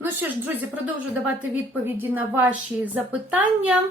Ну що ж, друзі, продовжую давати відповіді на ваші запитання.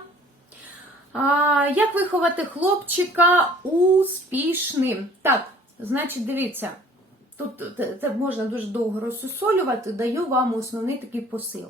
А, Як виховати хлопчика успішним? Так, значить, дивіться, тут це- можна дуже довго розсусолювати, даю вам основний такий посил.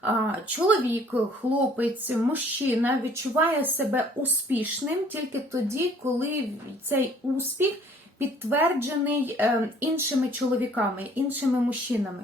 А, Чоловік, хлопець, мужчина відчуває себе успішним тільки тоді, коли цей успіх підтверджений е, іншими чоловіками, іншими мужчинами.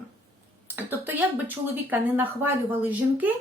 Тобто, як би чоловіка не нахвалювали жінки,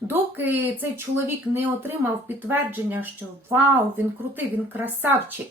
доки цей чоловік не отримав підтвердження, що вау, він крутий, він красавчик.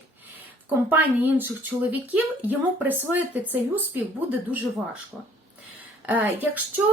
В компанії інших чоловіків йому присвоїти цей успіх буде дуже важко. Е, Якщо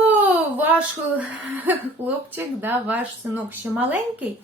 ваш е, хлопчик, да, ваш синок ще маленький,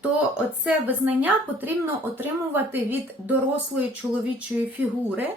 то це визнання потрібно отримувати від дорослої чоловічої фігури.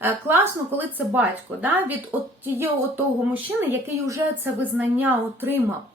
Е, Класно, коли це батько, да, від от тієї того мужчини, який вже це визнання отримав.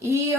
І, е,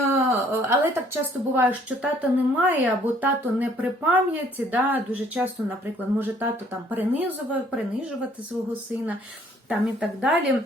але так часто буває, що тата немає, або тато не при пам'яті. Да? Дуже часто, наприклад, може тато там принизувати, принижувати свого сина там і так далі.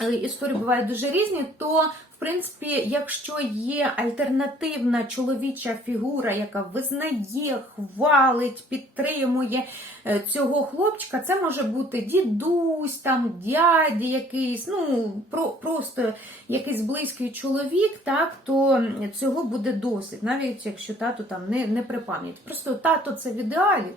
Е, Історії бувають дуже різні, то в принципі, якщо є альтернативна чоловіча фігура, яка визнає, хвалить, підтримує е, цього хлопчика, це може бути дідусь, там дядя якийсь, ну про, просто якийсь близький чоловік, так то цього буде досить, навіть якщо тато там не, не при. Просто тато це в ідеалі,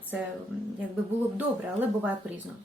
це якби було б добре, але буває по-різному.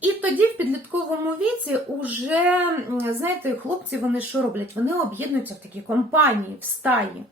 І тоді в підлітковому віці уже, знаєте, хлопці вони що роблять? Вони об'єднуються в такі компанії, в стаї.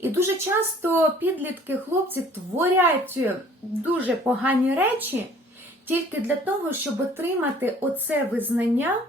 І дуже часто підлітки, хлопці творять дуже погані речі тільки для того, щоб отримати оце визнання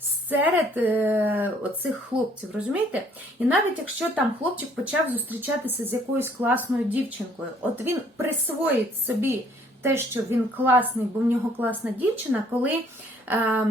серед е, оцих хлопців, розумієте? І навіть якщо там хлопчик почав зустрічатися з якоюсь класною дівчинкою, от він присвоїть собі те, що він класний, бо в нього класна дівчина, коли е,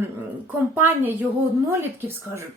компанія його однолітків скаже: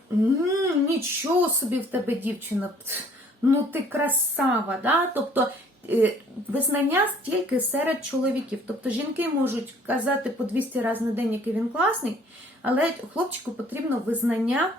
нічого собі в тебе дівчина, ну ти красава. Да? Тобто е, визнання тільки серед чоловіків. Тобто жінки можуть казати по 200 разів на день, який він класний, але хлопчику потрібно визнання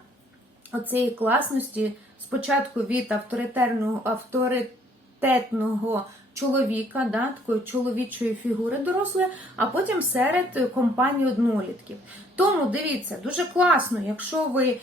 оцієї класності спочатку від авторитарного авторитетного чоловіка, да, такої чоловічої фігури дорослої, а потім серед компанії однолітків. Тому дивіться, дуже класно, якщо ви.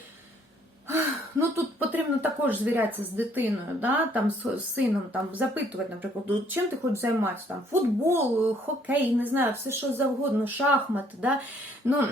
Ну тут потрібно також звірятися з дитиною, да, там з сином, там запитувати, наприклад, «Ну, чим ти хочеш займатися? Там футбол, хокей, не знаю, все що завгодно, шахмати, да. Ну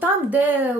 там, де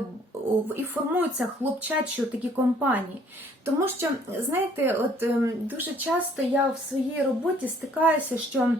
і формуються хлопчачі такі компанії. Тому що, знаєте, от ем, дуже часто я в своїй роботі стикаюся, що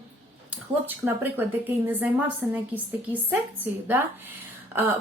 хлопчик, наприклад, який не займався на якійсь такій секції, да,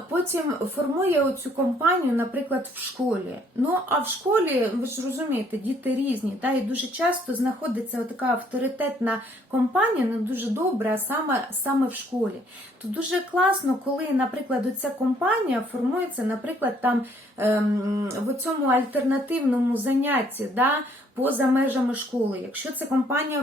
Потім формує оцю компанію, наприклад, в школі. Ну а в школі, ви ж розумієте, діти різні, та і дуже часто знаходиться така авторитетна компанія, не дуже добра, саме саме в школі. То дуже класно, коли, наприклад, оця компанія формується, наприклад, там ем, в цьому альтернативному занятті, да, поза межами школи. Якщо це компанія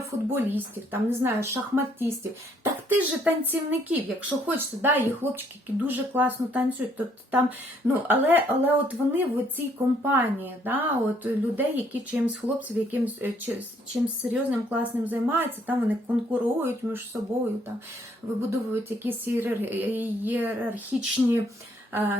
футболістів, там не знаю, шахматистів, так ти ж танцівників, якщо хочете, да, є хлопчики, які дуже класно танцюють, то там, ну але, але от вони в цій компанії, да, от людей, які чимось хлопців, якимсь е, чи- чимось серйозним класним займаються, там вони конкурують між собою, там вибудовують якісь ієр- ієрархічні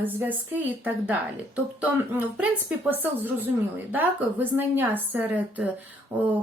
зв'язки і так далі. Тобто, в принципі, посил зрозумілий, так? Визнання серед е,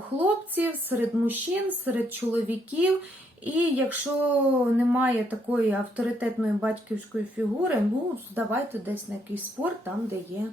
хлопців, серед мужчин, серед чоловіків. І якщо немає такої авторитетної батьківської фігури, ну, здавайте десь на якийсь спорт, там, де є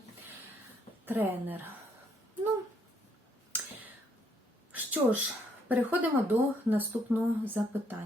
тренер. Ну, що ж, переходимо до наступного запитання.